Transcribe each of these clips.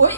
อุ้ย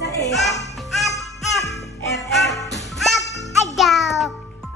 จะเอ๋เหรอแอบแอบอะดาว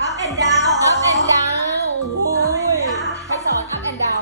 อัพแอนดาวอัพแอนดาวโอ้ยใครสอนอัพแอนดาว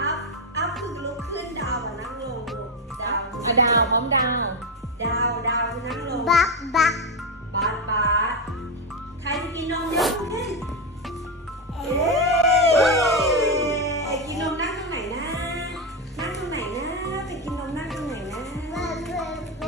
อัพอัพคือลุกขึ้นดาวอะนั่งลงดาวอะดาวพร้อมดาวดาวดาวคือนั่งลง บักบักบาสบาสใครจะกินนมยกมือขึ้นเอ๊ะ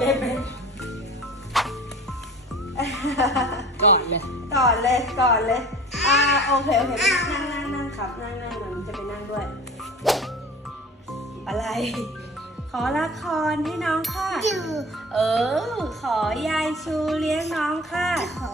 เบเบกอดเลยก่อนเลยก่อนเลย อ่าโอเคโอเคไปนั่งนั่งนั่งครับนั่งนั่งมันจะไปนั่งด้วย อะไร ขอละครให้น้องค่ะจูเออ ขอยายชูเลี้ยงน้องค่ะ ขอ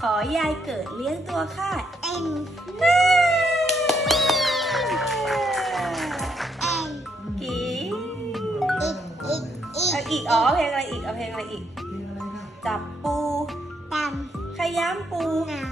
ขอยายเกิดเลี้ยงตัวค่ะ เอ็น อีกเอาอีก อ๋อ เพลงอะไรอีก เอาเพลงอะไรอีกจับปู ตขย้ำปูำนา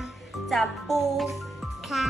จับปู คา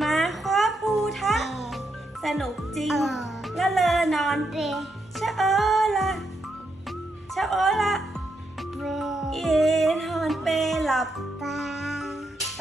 มาคว้าปูทะ เอสนุกจริง เออละเลอนอน เรชะเออละชะโอละเรเยนอนเปหลับ ปา ไป